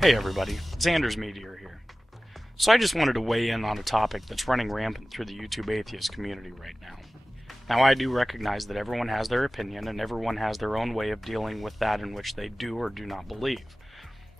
Hey everybody, Xandar's Meteor here. So I just wanted to weigh in on a topic that's running rampant through the YouTube atheist community right now. Now I do recognize that everyone has their opinion and everyone has their own way of dealing with that in which they do or do not believe.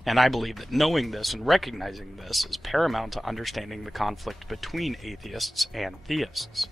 And I believe that knowing this and recognizing this is paramount to understanding the conflict between atheists and theists.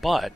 But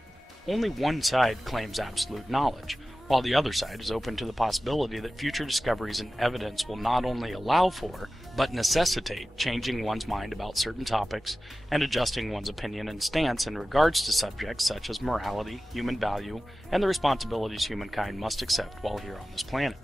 only one side claims absolute knowledge, while the other side is open to the possibility that future discoveries and evidence will not only allow for, but necessitate changing one's mind about certain topics and adjusting one's opinion and stance in regards to subjects such as morality, human value, and the responsibilities humankind must accept while here on this planet.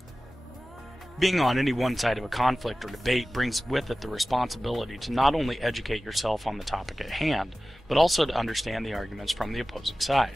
Being on any one side of a conflict or debate brings with it the responsibility to not only educate yourself on the topic at hand, but also to understand the arguments from the opposing side.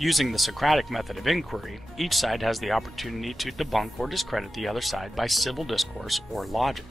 Using the Socratic method of inquiry, each side has the opportunity to debunk or discredit the other side by civil discourse or logic.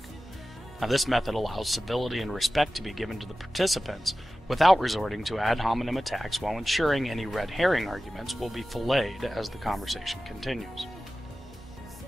Now, this method allows civility and respect to be given to the participants without resorting to ad hominem attacks while ensuring any red herring arguments will be filleted as the conversation continues.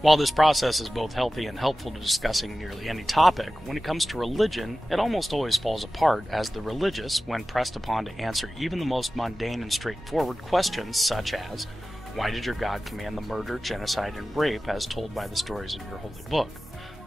While this process is both healthy and helpful to discussing nearly any topic, when it comes to religion, it almost always falls apart as the religious, when pressed upon to answer even the most mundane and straightforward questions such as, Why did your God command the murder, genocide, and rape as told by the stories in your holy book?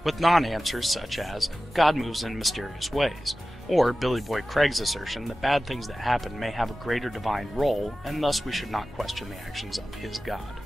with non answers such as, God moves in mysterious ways, or Billy Boy Craig's assertion that bad things that happen may have a greater divine role, and thus we should not question the actions of his God.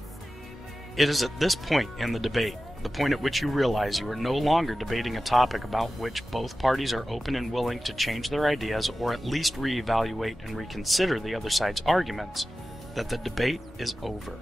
It is at this point in the debate, the point at which you realize you are no longer debating a topic about which both parties are open and willing to change their ideas or at least reevaluate and reconsider the other side's arguments, that the debate is over.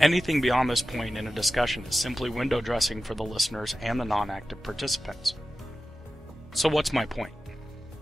Anything beyond this point in a discussion is simply window dressing for the listeners and the non active participants. So, what's my point?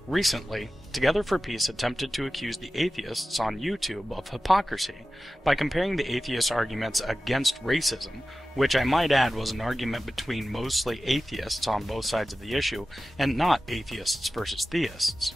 Recently, Together for Peace attempted to accuse the atheists on YouTube of hypocrisy by comparing the atheists' arguments against racism, which I might add was an argument between mostly atheists on both sides of the issue and not atheists versus theists,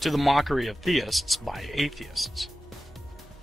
to the mockery of theists by atheists.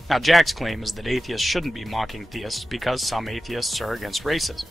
Now, Jack's claim is that atheists shouldn't be mocking theists because some atheists are against racism.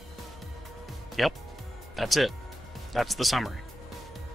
Yep, that's it. That's the summary.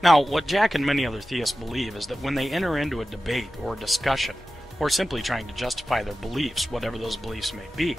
Now, what Jack and many other theists believe is that when they enter into a debate or a discussion, or simply trying to justify their beliefs, whatever those beliefs may be,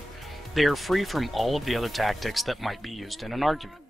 they are free from all of the other tactics that might be used in an argument.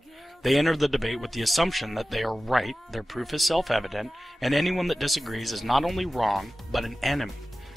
They enter the debate with the assumption that they are right, their proof is self evident, and anyone that disagrees is not only wrong, but an enemy.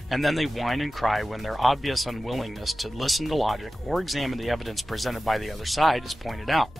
And then they whine and cry when their obvious unwillingness to listen to logic or examine the evidence presented by the other side is pointed out.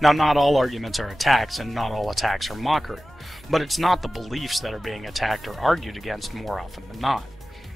Now, not all arguments are attacks, and not all attacks are mockery, but it's not the beliefs that are being attacked or argued against more often than not.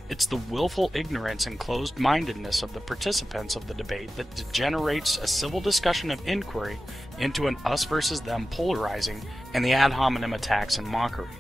It's the willful ignorance and closed mindedness of the participants of the debate that degenerates a civil discussion of inquiry into an us versus them polarizing and the ad hominem attacks and mockery.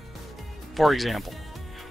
For example,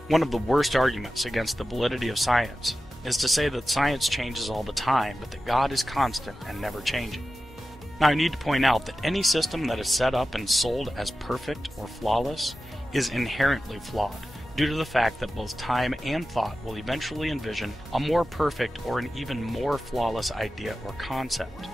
one of the worst arguments against the validity of science is to say that science changes all the time, but that God is constant and never changing. Now, I need to point out that any system that is set up and sold as perfect or flawless is inherently flawed due to the fact that both time and thought will eventually envision a more perfect or an even more flawless idea or concept.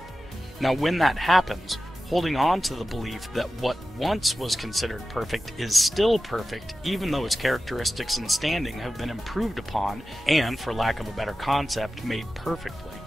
Now, when that happens, holding on to the belief that what once was considered perfect is still perfect, even though its characteristics and standing have been improved upon and, for lack of a better concept, made perfectly.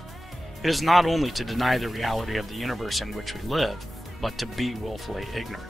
It is not only to deny the reality of the universe in which we live, but to be willfully ignorant.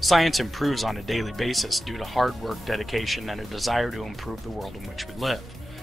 Science improves on a daily basis due to hard work, dedication, and a desire to improve the world in which we live.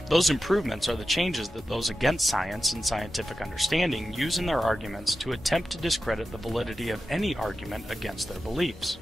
Those improvements are the changes that those against science and scientific understanding use in their arguments to attempt to discredit the validity of any argument against their beliefs.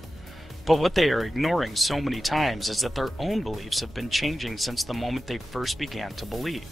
But what they are ignoring so many times is that their own beliefs have been changing since the moment they first began to believe.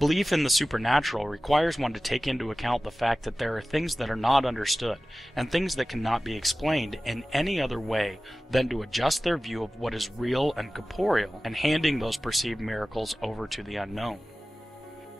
Belief in the supernatural requires one to take into account the fact that there are things that are not understood and things that cannot be explained in any other way than to adjust their view of what is real and corporeal and handing those perceived miracles over to the unknown.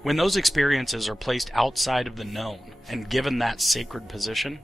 When those experiences are placed outside of the known and given that sacred position,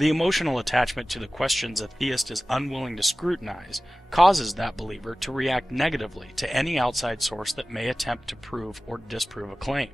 the emotional attachment to the questions a theist is unwilling to scrutinize causes that believer to react negatively to any outside source that may attempt to prove or disprove a claim.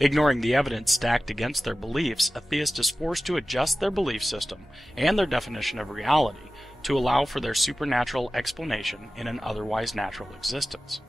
Ignoring the evidence stacked against their beliefs, a theist is forced to adjust their belief system and their definition of reality to allow for their supernatural explanation in an otherwise natural existence.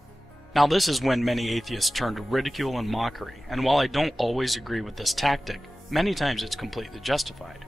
Now, this is when many atheists turn to ridicule and mockery, and while I don't always agree with this tactic, many times it's completely justified.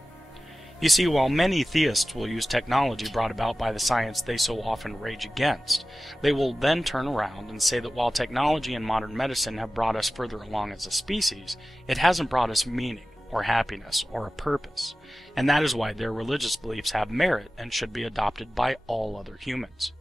You see, while many theists will use technology brought about by the science they so often rage against, they will then turn around and say that while technology and modern medicine have brought us further along as a species, it hasn't brought us meaning, or happiness, or a purpose, and that is why their religious beliefs have merit and should be adopted by all other humans.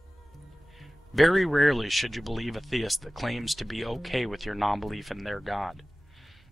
Very rarely should you believe a theist that claims to be okay with your non belief in their God.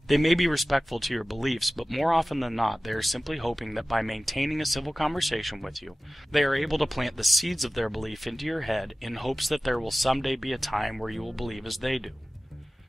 They may be respectful to your beliefs, but more often than not, they are simply hoping that by maintaining a civil conversation with you, they are able to plant the seeds of their belief into your head in hopes that there will someday be a time where you will believe as they do.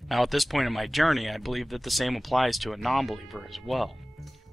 Now, at this point in my journey, I believe that the same applies to a non believer as well.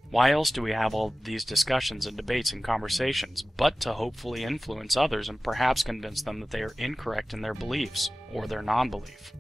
Why else do we have all these discussions and debates and conversations but to hopefully influence others and perhaps convince them that they are incorrect in their beliefs or their non belief?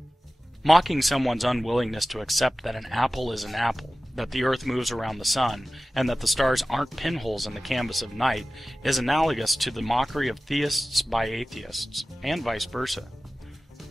Mocking someone's unwillingness to accept that an apple is an apple, that the earth moves around the sun, and that the stars aren't pinholes in the canvas of night is analogous to the mockery of theists by atheists, and vice versa.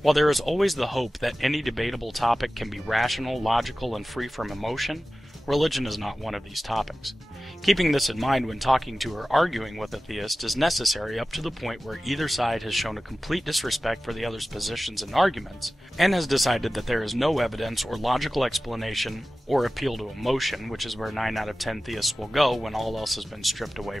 While there is always the hope that any debatable topic can be rational, logical, and free from emotion, religion is not one of these topics. Keeping this in mind when talking to or arguing with a theist is necessary up to the point where either side has shown a complete disrespect for the other's positions and arguments, and has decided that there is no evidence or logical explanation or appeal to emotion, which is where 9 out of 10 theists will go when all else has been stripped away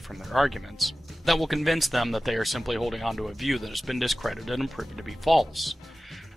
from their arguments, that will convince them that they are simply holding on to a view that has been discredited and proven to be false.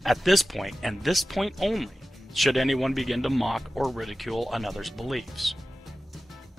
At this point, and this point only, should anyone begin to mock or ridicule another's beliefs.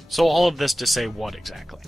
So, all of this to say what exactly?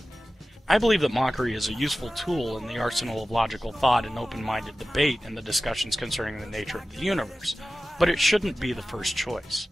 I believe that mockery is a useful tool in the arsenal of logical thought and open minded debate in the discussions concerning the nature of the universe, but it shouldn't be the first choice.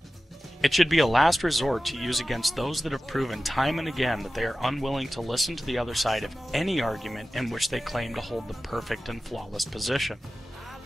It should be a last resort to use against those that have proven time and again that they are unwilling to listen to the other side of any argument in which they claim to hold the perfect and flawless position.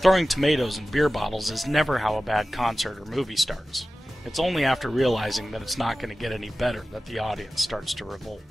Throwing tomatoes and beer bottles is never how a bad concert or movie starts. It's only after realizing that it's not going to get any better that the audience starts to revolt.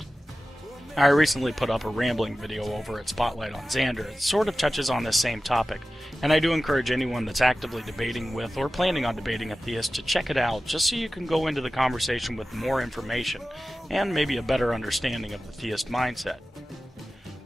I recently put up a rambling video over at Spotlight on Xandar that sort of touches on this same topic, and I do encourage anyone that's actively debating with or planning on debating a theist to check it out just so you can go into the conversation with more information and maybe a better understanding of the theist mindset.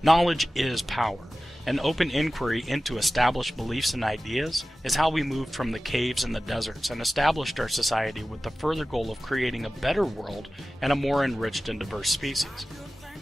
Knowledge is power, an open inquiry into established beliefs and ideas is how we moved from the caves and the deserts and established our society with the further goal of creating a better world and a more enriched and diverse species.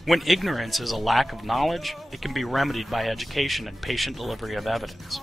When ignorance is a lack of knowledge, it can be remedied by education and patient delivery of evidence.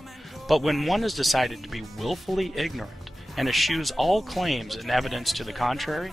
But when one has decided to be willfully ignorant and eschews all claims and evidence to the contrary,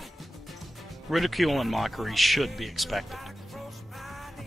ridicule and mockery should be expected.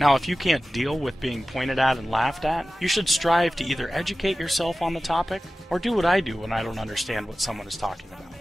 Now, if you can't deal with being pointed at and laughed at, you should strive to either educate yourself on the topic or do what I do when I don't understand what someone is talking about.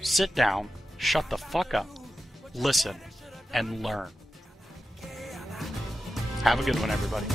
Sit down, shut the fuck up, listen, and learn. Have a good one, everybody.